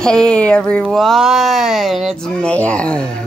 Hey everyone, it's Maya.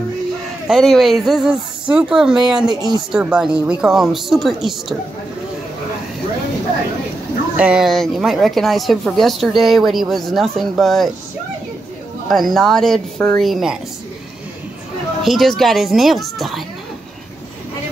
Anyways, this is Superman the Easter Bunny. We call him Super Easter. And you might recognize him from yesterday when he was nothing but a knotted furry mess. He just got his nails done.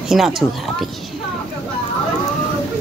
He's not too happy.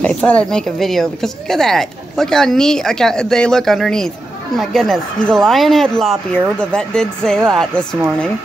I thought I'd make a video because look at that. Look how neat they look underneath. My goodness. He's a lion head lop ear. The vet did say that this morning.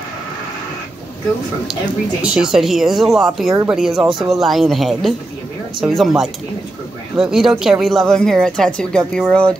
Go from everyday. She said he is a lop ear, but he is also a lion head. So he's a mutt. But we don't care. We love him here at Tattoo Guppy World.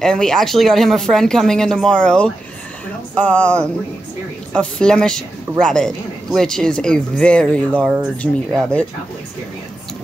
And we actually got him a friend coming in tomorrow. Um, a Flemish rabbit, which is a very large meat rabbit.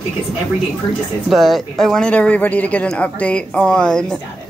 Because everyday purchases. But I wanted everybody to get an update on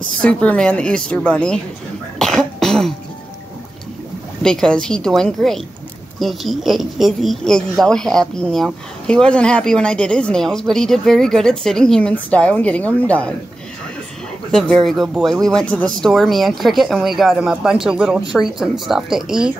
Superman the Easter Bunny because he's doing great. He, is he, is he's all happy now. He wasn't happy when I did his nails, but he did very good at sitting human style and getting them done. The very good boy. We went to the store, me and Cricket, and we got him a bunch of little treats and stuff to eat.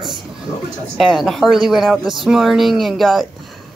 And Harley went out this morning and got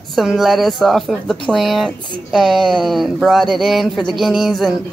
some lettuce off of the plants and brought it in for the guineas. And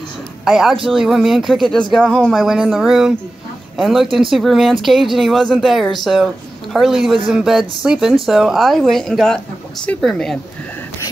I actually, when me and Cricket just got home, I went in the room and looked in Superman's cage and he wasn't there. So Harley was in bed sleeping, so I went and got Superman.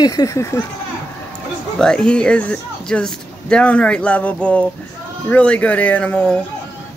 but he is just downright lovable Really good animal.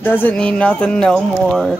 Doesn't need nothing no more.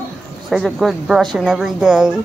Takes a good brushing every day.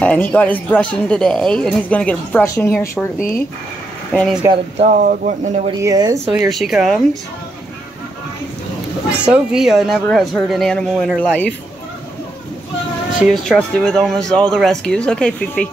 And he got his brushing today. And he's to get a brushing here shortly. And he's got a dog wanting to know what he is. So here she comes. Sophia never has hurt an animal in her life. She was trusted with almost all the rescues. Okay, Fifi.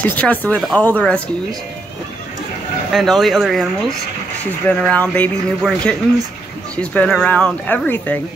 She's trusted with all the rescues. And all the other animals. She's been around baby newborn kittens. She's been around everything.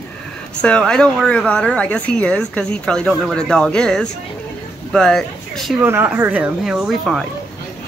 So I don't worry about her. I guess he is because he probably don't know what a dog is. But she will not hurt him. He will be fine.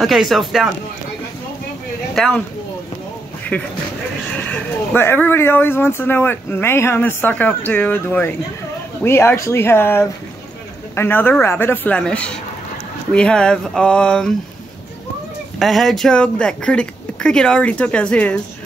Okay, so down. Down. but everybody always wants to know what Mayhem is stuck up to doing. We actually have another rabbit, a Flemish. We have um, a hedgehog that Cricket already took as his.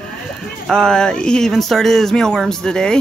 Uh, he even started his mealworms today.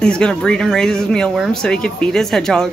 He's going to breed and raise his mealworms so he can feed his hedgehog.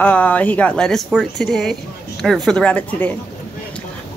Uh, he got lettuce for it today, or for the rabbit today.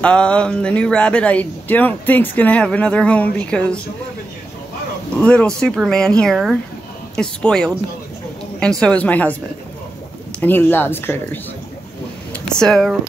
Um, the new rabbit I don't think is going to have another home because little Superman here is spoiled, and so is my husband. And he loves critters. So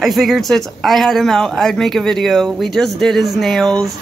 I figured since I had him out, I'd make a video. We just did his nails.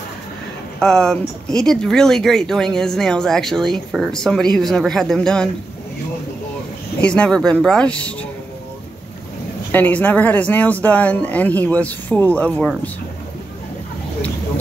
Um, he did really great doing his nails, actually, for somebody who's never had them done. He's never been brushed. And he's never had his nails done, and he was full of worms.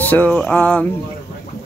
So, um,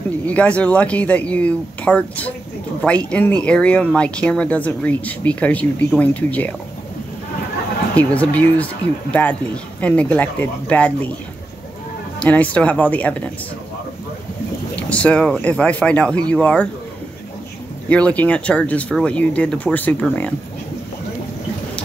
you guys are lucky that you parked right in the area my camera doesn't reach because you'd be going to jail. He was abused badly and neglected badly. And I still have all the evidence. So if I find out who you are, you're looking at charges for what you did to poor Superman.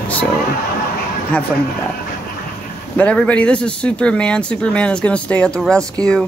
So have fun with that. But everybody, this is Superman. Superman is going to stay at the rescue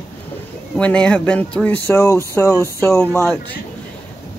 when they have been through so, so, so much.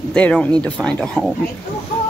They don't need to find a home.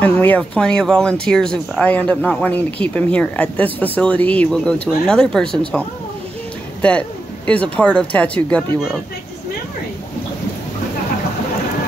And we have plenty of volunteers. If I end up not wanting to keep him here at this facility, he will go to another person's home that is a part of Tattoo Guppy World.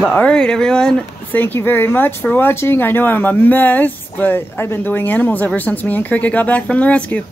But alright everyone, thank you very much for watching. I know I'm a mess, but I've been doing animals ever since me and Cricket got back from the rescue.